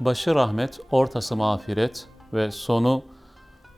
başı rahmet, ortası mağfiret ve sonu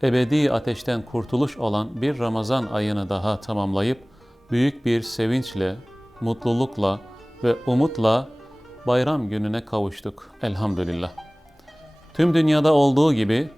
ebedi ateşten kurtuluş olan bir Ramazan ayını daha tamamlayıp büyük bir sevinçle, mutlulukla ve umutla bayram gününe kavuştuk elhamdülillah. Tüm dünyada olduğu gibi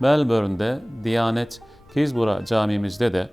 Melbourne'de Diyanet Kizbura camimizde de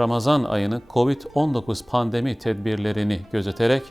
Ramazan ayını Covid-19 pandemi tedbirlerini gözeterek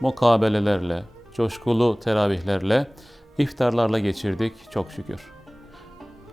mukabelelerle, coşkulu teravihlerle, iftarlarla geçirdik çok şükür.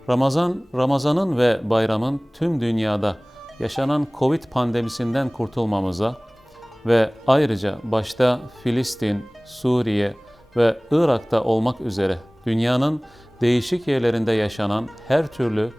Ramazan, Ramazan'ın ve bayramın tüm dünyada yaşanan Covid pandemisinden kurtulmamıza ve ayrıca başta Filistin, Suriye ve Irak'ta olmak üzere dünyanın değişik yerlerinde yaşanan her türlü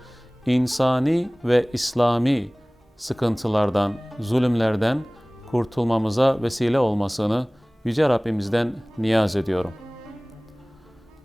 insani ve İslami sıkıntılardan, zulümlerden kurtulmamıza vesile olmasını Yüce Rabbimizden niyaz ediyorum.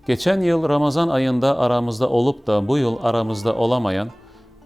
Geçen yıl Ramazan ayında aramızda olup da bu yıl aramızda olamayan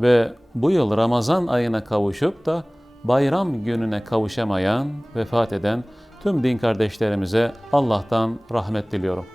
ve bu yıl Ramazan ayına kavuşup da bayram gününe kavuşamayan, vefat eden tüm din kardeşlerimize Allah'tan rahmet diliyorum.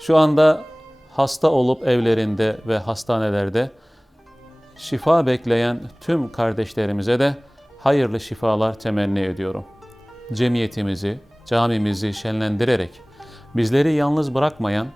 Şu anda hasta olup evlerinde ve hastanelerde şifa bekleyen tüm kardeşlerimize de hayırlı şifalar temenni ediyorum. Cemiyetimizi, camimizi şenlendirerek bizleri yalnız bırakmayan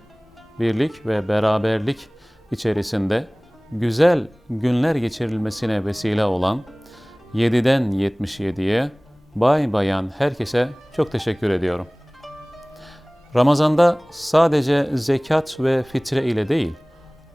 birlik ve beraberlik içerisinde güzel günler geçirilmesine vesile olan 7'den 77'ye bay bayan herkese çok teşekkür ediyorum. Ramazanda sadece zekat ve fitre ile değil,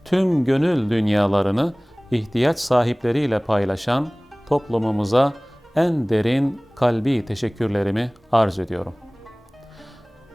tüm gönül dünyalarını ihtiyaç sahipleriyle paylaşan toplumumuza en derin kalbi teşekkürlerimi arz ediyorum.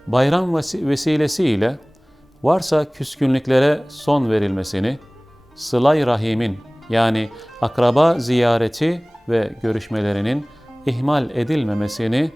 Bayram vesilesiyle varsa küskünlüklere son verilmesini, sılay rahimin yani akraba ziyareti ve görüşmelerinin ihmal edilmemesini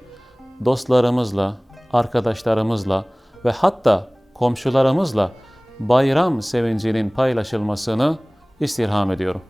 dostlarımızla, arkadaşlarımızla ve hatta komşularımızla bayram sevincinin paylaşılmasını istirham ediyorum.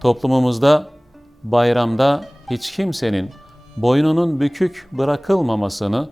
Toplumumuzda bayramda hiç kimsenin boynunun bükük bırakılmamasını,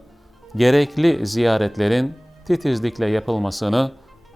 gerekli ziyaretlerin titizlikle yapılmasını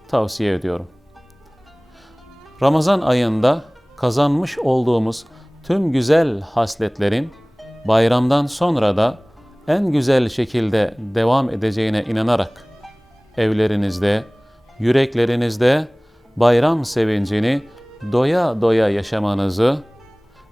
tavsiye ediyorum. Ramazan ayında kazanmış olduğumuz tüm güzel hasletlerin bayramdan sonra da en güzel şekilde devam edeceğine inanarak evlerinizde, yüreklerinizde bayram sevincini doya doya yaşamanızı,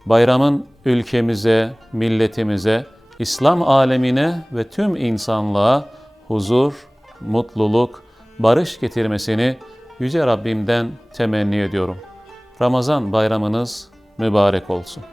bayramın ülkemize, milletimize, İslam alemine ve tüm insanlığa huzur, mutluluk, barış getirmesini Yüce Rabbimden temenni ediyorum. Ramazan bayramınız mübarek olsun.